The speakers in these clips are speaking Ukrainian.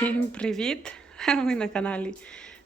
Всім привіт! Ви на каналі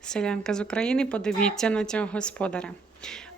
Селянка з України. Подивіться на цього господаря.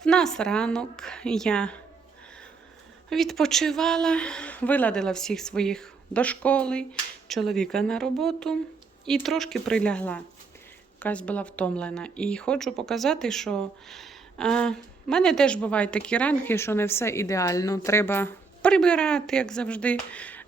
В нас ранок я відпочивала, виладила всіх своїх до школи, чоловіка на роботу і трошки прилягла. Якась була втомлена. І хочу показати, що в мене теж бувають такі ранки, що не все ідеально. Треба прибирати, як завжди.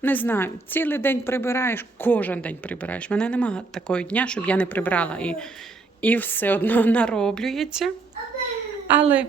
Не знаю, цілий день прибираєш, кожен день прибираєш. Мене немає такого дня, щоб я не прибрала. І, і все одно нароблюється. Але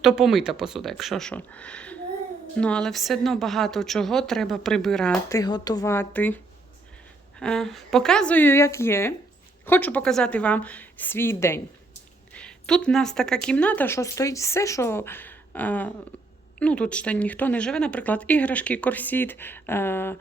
то помита посуда, якщо що. Ну, але все одно багато чого треба прибирати, готувати. Е, показую, як є. Хочу показати вам свій день. Тут в нас така кімната, що стоїть все, що. Е, ну, тут ще ніхто не живе, наприклад, іграшки, корсіт, е,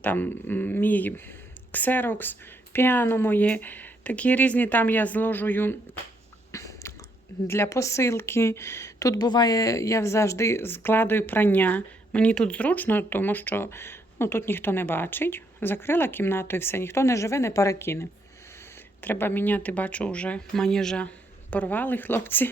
там мій ксерокс, піано моє. Такі різні там я зложую для посилки. Тут буває, я завжди складую прання. Мені тут зручно, тому що ну, тут ніхто не бачить. Закрила кімнату і все, ніхто не живе, не перекине. Треба міняти, бачу, вже маніжа порвали хлопці.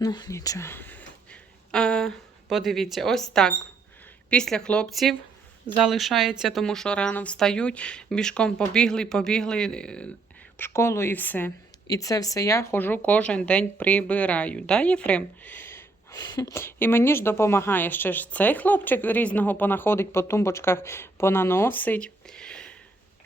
Ну, нічого. Е, подивіться, ось так. Після хлопців залишається, тому що рано встають, бішком побігли, побігли е, в школу і все. І це все я ходжу кожен день прибираю. Да, Єфрем? І мені ж допомагає ще ж цей хлопчик різного понаходить по тумбочках, понаносить.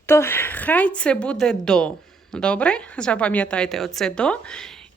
То хай це буде до. Добре? Запам'ятайте оце до.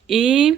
І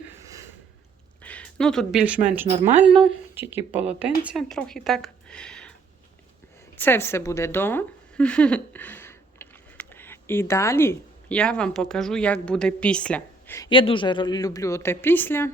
ну, тут більш-менш нормально, тільки полотенця трохи так. Це все буде до. І далі я вам покажу, як буде після. Я дуже люблю те після.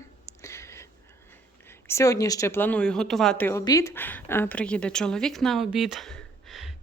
Сьогодні ще планую готувати обід. Е, Приїде чоловік на обід,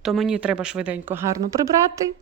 то мені треба швиденько гарно прибрати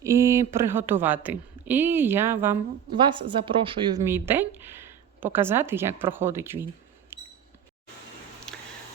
і приготувати. І я вам, вас запрошую в мій день показати, як проходить він.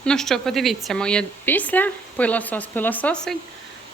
Ну що, подивіться, моє після пилосос пилососить.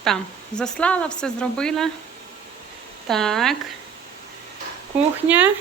Там заслала, все зробила. Так. Кухня.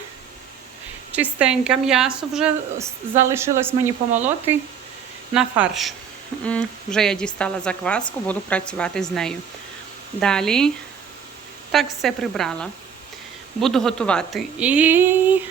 Чистенька м'ясо вже залишилось мені помолоти на фарш. Вже я дістала закваску, буду працювати з нею. Далі. Так, все прибрала. Буду готувати. І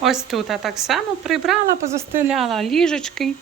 ось тут а так само прибрала, позастеляла ліжечки.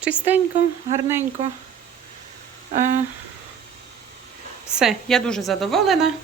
Чистенько, гарненько. Е, все, я дуже задоволена,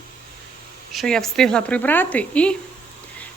що я встигла прибрати і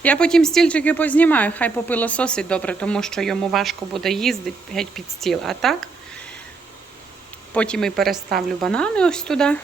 я потім стільчики познімаю, хай попилососить добре, тому що йому важко буде їздити геть під стіл. А так, потім і переставлю банани ось туди.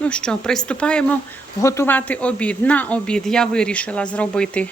Ну що, приступаємо готувати обід. На обід я вирішила зробити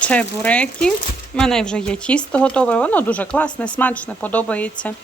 чебуреки. У мене вже є тісто готове, воно дуже класне, смачне, подобається.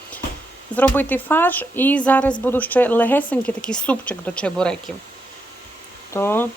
Зробити фарш і зараз буду ще легесенький такий супчик до чебуреків. То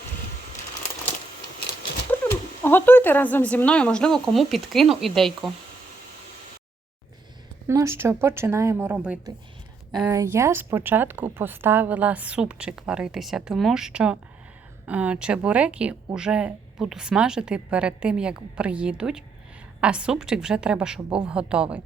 готуйте разом зі мною, можливо, кому підкину ідейку. Ну що, починаємо робити. Е, Я спочатку поставила супчик варитися, тому що е, чебуреки вже буду смажити перед тим, як приїдуть, а супчик вже треба, щоб був готовий.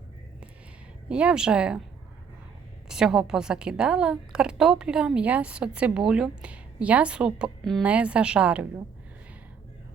Я вже всього позакидала картопля, м'ясо, цибулю. Я суп не зажарюю.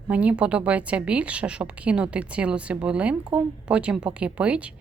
Мені подобається більше, щоб кинути цілу цибулинку, потім покипить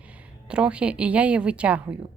трохи, і я її витягую.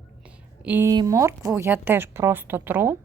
І моркву я теж просто тру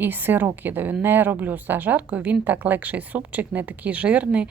і сиру кидаю. Не роблю з зажаркою, він так легший супчик, не такий жирний.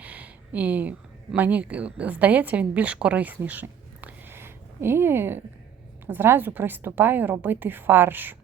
І мені здається, він більш корисніший. І зразу приступаю робити фарш.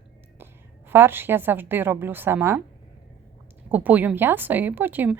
Фарш я завжди роблю сама. Купую м'ясо і потім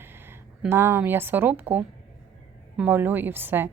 на м'ясорубку молю і все.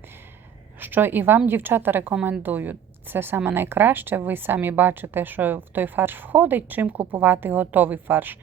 Що і вам, дівчата, рекомендую. Це саме найкраще. Ви самі бачите, що в той фарш входить, чим купувати готовий фарш.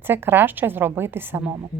Це краще зробити самому.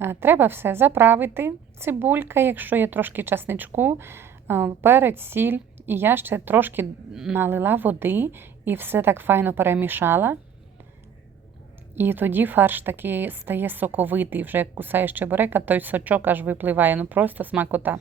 Е, Треба все заправити. Цибулька, якщо є трошки часничку, е, перець, сіль. І я ще трошки налила води і все так файно перемішала. І тоді фарш такий стає соковитий, вже як кусаєш чебурека, той сочок аж випливає. Ну просто смакота.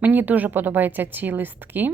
Мені дуже подобаються ці листки.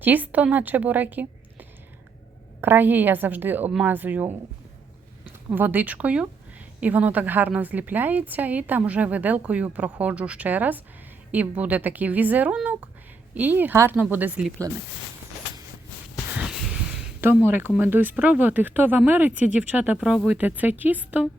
Тісто на чебуреки. Краї я завжди обмазую водичкою, і воно так гарно зліпляється, і там вже виделкою проходжу ще раз. І буде такий візерунок, і гарно буде зліплене. Тому рекомендую спробувати. Хто в Америці, дівчата, пробуйте це тісто.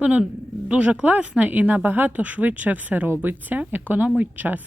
Воно дуже класне і набагато швидше все робиться, економить час.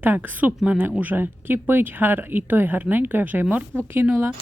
Так, суп мене уже кипить, гар, і той гарненько, я вже і моркву кинула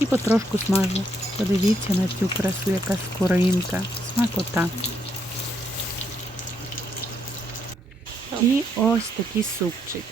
і потрошку смажу. Подивіться на цю красу, яка скоринка. Смакота. І ось такий супчик.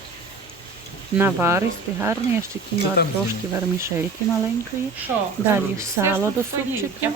Наваристий, гарний, я ще кинула трошки вермішельки маленької. Що? Далі сало до супчика,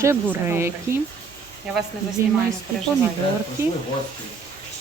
чебуреки, переживайте. помідорки.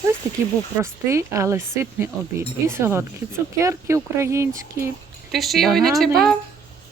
Ось такий був простий, але ситний обід. І солодкі цукерки українські, Ти ще його не чіпав?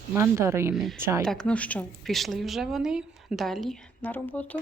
мандарини, чай. Так, ну що, пішли вже вони далі на роботу.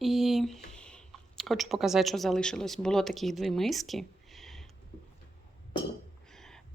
І хочу показати, що залишилось. Було таких дві миски.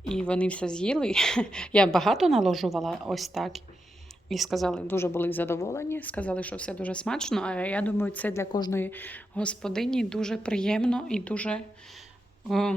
І вони все з'їли. Я багато наложувала ось так. І сказали, дуже були задоволені. Сказали, що все дуже смачно. А я думаю, це для кожної господині дуже приємно і дуже о,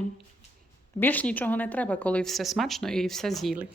більш нічого не треба, коли все смачно і все з'їли.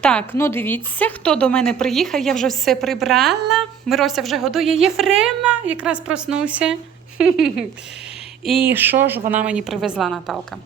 Так, ну дивіться, хто до мене приїхав, я вже все прибрала. Мирося вже годує Єфрема, якраз проснувся. І що ж вона мені привезла, Наталка?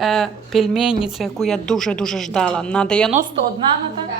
Е, пельменницю, яку я дуже-дуже ждала. На 91, Наталка?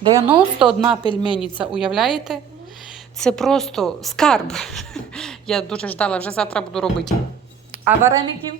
91 пельменниця, уявляєте? Це просто скарб. Я дуже ждала, вже завтра буду робити. А вареників?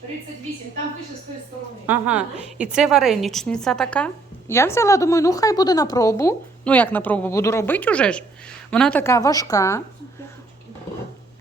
38, там пише з тої сторони. Ага. І це вареничниця така. Я взяла, думаю, ну хай буде на пробу. Ну, як на пробу, буду робити уже ж. Вона така важка,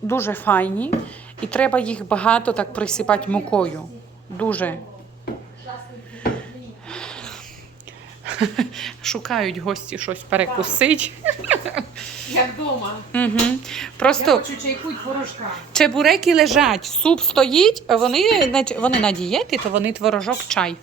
дуже файні. І треба їх багато так присипати мукою. Дуже. Шукають гості щось перекусить. Як вдома. Угу. Я Просто хочу чайку й творожка. чебуреки лежать, суп стоїть, вони, вони на дієті, то вони творожок чай.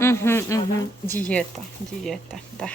Угу, угу. Дієта, дієта, да.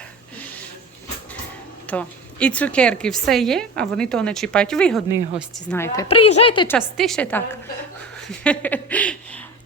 То. І цукерки все є, а вони то не чіпають. Вигодні гості, знаєте. Приїжджайте частіше так.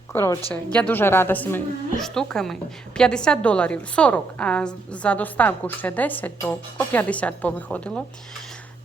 Коротше, я дуже рада цими штуками. 50 доларів, 40, а за доставку ще 10, то по 50 повиходило.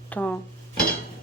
То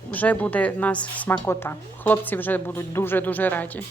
вже буде в нас смакота. Хлопці вже будуть дуже-дуже раді.